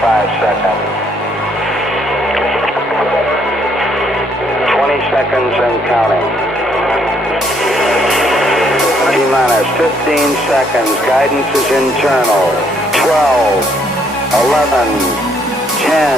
Five seconds. 20 seconds and counting. T minus 15 seconds. Guidance is internal. 12, 11, 10,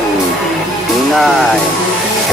9.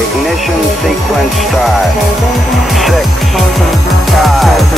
Ignition sequence start. 6, 5,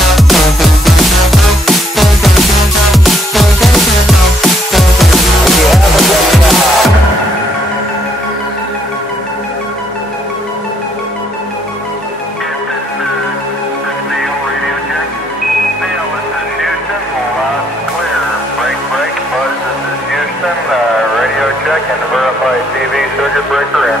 check and verify TV circuit breaker in.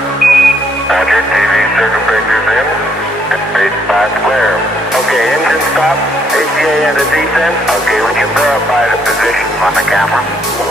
Roger, TV circuit breaker's in. Eight five clear. Okay, engine stop. ACA at a detent. Okay, we can verify the position on the camera.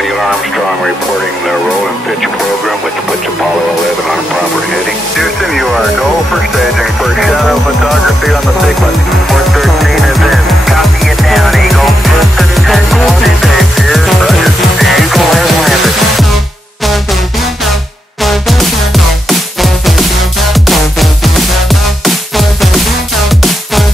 Neil Armstrong reporting the roll and pitch program, which puts Apollo 11 on proper